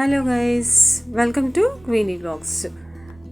Hello guys welcome to Queenie blogs.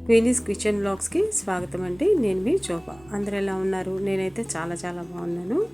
Queenie's kitchen బ్లాగ్స్కి స్వాగతం అండి. నేను మీ చోపా అందరు ఎలా ఉన్నారు? నేనైతే చాలా చాలా బాగున్నాను.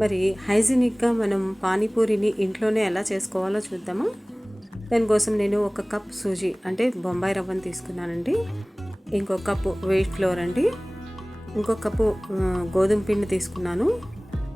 మరి హైజీనిక్గా మనం పానీపూరిని ఇంట్లోనే ఎలా చేసుకోవాలో చూద్దామా? దానికోసం నేను ఒక కప్ సూజీ అంటే బొంబాయి రవ్వను తీసుకున్నానండి. ఇంకొక కప్పు వెయిట్ ఫ్లోర్ అండి. ఇంకొక కప్పు గోధుమ పిండి తీసుకున్నాను.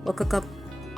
ఒక కప్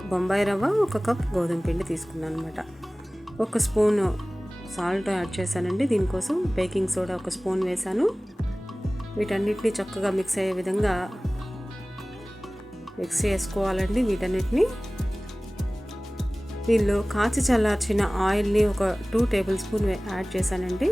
బొంబాయి రవ్వ ఒక కప్ గోధుమ పిండి తీసుకున్నాను అనమాట ఒక స్పూను సాల్ట్ యాడ్ చేశానండి. దీనికోసం బేకింగ్ సోడా ఒక స్పూన్ వేశాను. వీటన్నిటిని చక్కగా మిక్స్ అయ్యే విధంగా మిక్స్ చేసుకోవాలండి వీటన్నిటిని. దీనిలో కాచి చల్లార్చిన ఆయిల్ని ఒక టూ టేబుల్ స్పూన్ యాడ్ చేశానండి.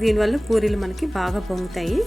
దీనివల్ల పూరీలు మనకి బాగా పొంగుతాయి.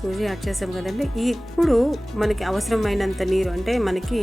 సూజీ యాడ్ చేసాం కదండి. ఇప్పుడు మనకి అవసరమైనంత నీరు అంటే మనకి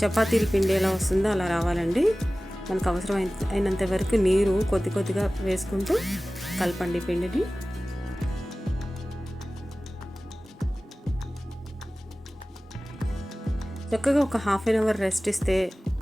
చపాతీలు పిండి ఎలా వస్తుందో అలా రావాలండి. మనకు అవసరం అయినంత వరకు నీరు కొద్ది కొద్దిగా వేసుకుంటూ కలపండి పిండిని. చక్కగా ఒక హాఫ్ అన్ అవర్ రెస్ట్ ఇస్తే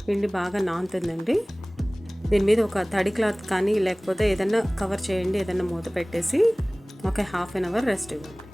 పిండి బాగా నానుతుందండి. దీని మీద ఒక తడి క్లాత్ కానీ లేకపోతే ఏదన్నా కవర్ చేయండి ఏదన్నా మూత పెట్టేసి ఒక హాఫ్ అన్ అవర్ రెస్ట్ ఇవ్వండి.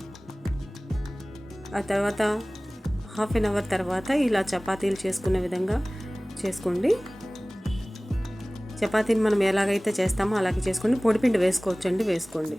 ఆ తర్వాత హాఫ్ అన్ అవర్ తర్వాత ఇలా చపాతీలు చేసుకునే విధంగా చేసుకోండి. చపాతీని మనం ఎలాగైతే చేస్తామో అలాగే చేసుకోండి పొడిపిండి వేసుకోవచ్చండి వేసుకోండి.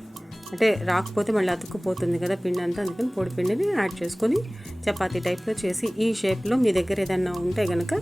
అంటే రాకపోతే మళ్ళీ అతుక్కుపోతుంది కదా పిండి అంతా అందుకని పొడిపిండిని యాడ్ చేసుకొని చపాతీ టైప్లో చేసి ఈ షేప్లో మీ దగ్గర ఏదన్నా ఉంటే కనుక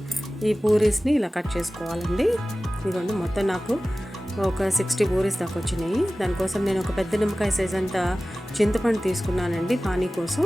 ఈ పూరీస్ని ఇలా కట్ చేసుకోవాలండి. ఇదిగోండి మొత్తం నాకు ఒక సిక్స్టీ పూరీస్ దాకా వచ్చినాయి. దానికోసం నేను ఒక పెద్ద నిమ్మకాయ సైజ్ అంతా చింతపండు తీసుకున్నానండి పానీ కోసం.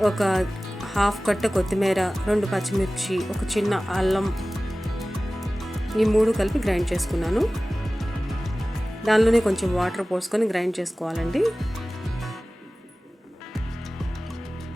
ఒక హాఫ్ కట్ట కొత్తిమీర రెండు పచ్చిమిర్చి ఒక చిన్న అల్లం ఈ మూడు కలిపి గ్రైండ్ చేసుకున్నాను. దానిలోనే కొంచెం వాటర్ పోసుకొని గ్రైండ్ చేసుకోవాలండి.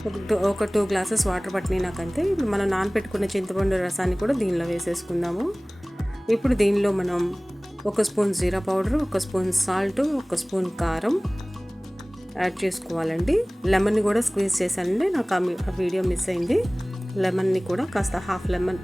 ఒక టూ- ఒక టూ గ్లాసెస్ వాటర్ పట్టినాయి నాకంతే. ఇప్పుడు మనం నానపెట్టుకున్న చింతపండు రసాన్ని కూడా దీనిలో వేసేసుకుందాము. ఇప్పుడు దీనిలో మనం ఒక స్పూన్ జీరా పౌడర్ ఒక స్పూన్ సాల్ట్ ఒక స్పూన్ కారం యాడ్ చేసుకోవాలండి. లెమన్ని కూడా స్క్వీజ్ చేశానండి. నాకు ఆ వీడియో మిస్ అయింది. లెమన్ని కూడా కాస్త హాఫ్ లెమన్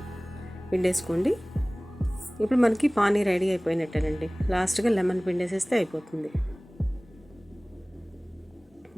పిండేసుకోండి. ఇప్పుడు మనకి పానీ రెడీ అయిపోయినట్టేనండి. లాస్ట్గా లెమన్ పిండేసేస్తే అయిపోతుంది.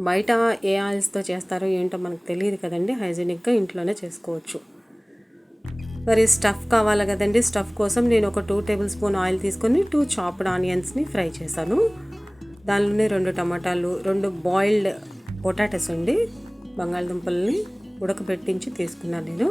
బయట ఏ ఆయిల్స్తో చేస్తారో ఏంటో మనకు తెలియదు కదండి. హైజీనిక్గా ఇంట్లోనే చేసుకోవచ్చు. మరి స్టఫ్ కావాలి కదండి. స్టఫ్ కోసం నేను ఒక టూ టేబుల్ స్పూన్ ఆయిల్ తీసుకొని టూ చాప్డ్ ఆనియన్స్ని ఫ్రై చేశాను. దానిలోనే రెండు టమాటాలు రెండు బాయిల్డ్ పొటాటోస్ అండి. బంగాళదుంపల్ని ఉడకబెట్టించి తీసుకున్నాను నేను.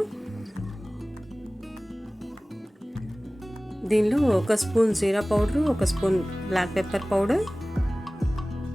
దీనిలో ఒక స్పూన్ జీరా పౌడర్ ఒక స్పూన్ బ్లాక్ పెప్పర్ పౌడర్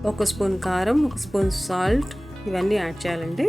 ఒక స్పూన్ కారం ఒక స్పూన్ సాల్ట్ ఇవన్నీ యాడ్ చేయాలండి.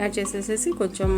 యాడ్ చేసేసేసి కొంచెం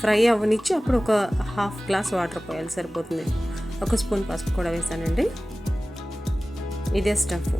ఫ్రై అవ్వనిచ్చి అప్పుడు ఒక హాఫ్ గ్లాస్ వాటర్ పోయాలి సరిపోతుంది. ఒక స్పూన్ పసుపు కూడా వేసానండి. ఇదే స్టఫ్.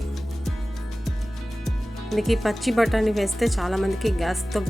మీకు ఈ పచ్చి బఠానీ వేస్తే చాలామందికి గ్యాస్తో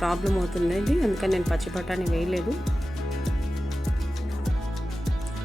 ప్రాబ్లం అవుతుందండి. అందుకని నేను పచ్చి బఠానీ వేయలేదు.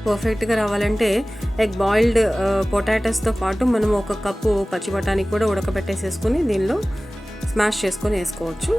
పర్ఫెక్ట్గా రావాలంటే లైక్ బాయిల్డ్ పొటాటోస్తో పాటు మనం ఒక కప్పు పచ్చి బఠానీ కూడా ఉడకబెట్టేసేసుకుని దీనిలో స్మాష్ చేసుకొని వేసుకోవచ్చు.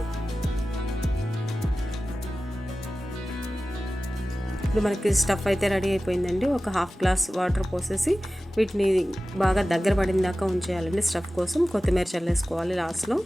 ఇప్పుడు మనకి స్టఫ్ అయితే రెడీ అయిపోయిందండి. ఒక హాఫ్ గ్లాస్ వాటర్ పోసేసి వీటిని బాగా దగ్గర పడిన దాకా ఉంచేయాలండి స్టఫ్ కోసం. కొత్తిమీర చల్లేసుకోవాలి లాస్ట్లో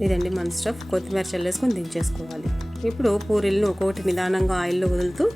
ఇదండి మన స్టఫ్ కొత్తిమీర చల్లేసుకొని దించేసుకోవాలి. ఇప్పుడు పూరీలను ఒక్కొక్కటి నిదానంగా ఆయిల్లో వదులుతూ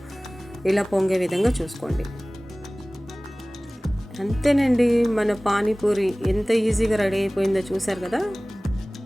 ఇలా పొంగే విధంగా చూసుకోండి. అంతేనండి మన పానీపూరి ఎంత ఈజీగా రెడీ అయిపోయిందో చూసారు కదా?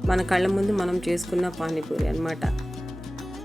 మన కళ్ళ ముందు మనం చేసుకున్న పానీపూరి అన్నమాట.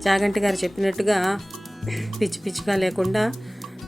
చాగంటి గారు చెప్పినట్టుగా పిచ్చి పిచ్చిగా లేకుండా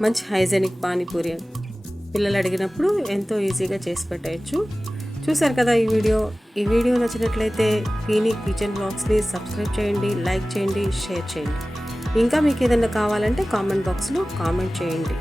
మంచి హైజెనిక్ పానీపూరి పిల్లలు అడిగినప్పుడు ఎంతో ఈజీగా చేసి పెట్టవచ్చు. చూసారు కదా ఈ వీడియో? ఈ వీడియో నచ్చినట్లయితే క్లినిక్ కిచెన్ బ్లాగ్స్ని సబ్స్క్రైబ్ చేయండి లైక్ చేయండి షేర్ చేయండి. ఇంకా మీకు ఏదైనా కావాలంటే కామెంట్ బాక్స్లో కామెంట్ చేయండి.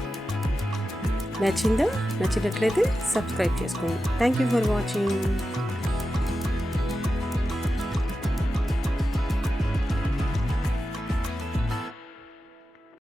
నచ్చిందా? నచ్చినట్లయితే సబ్స్క్రైబ్ చేసుకోండి. Thank you for watching.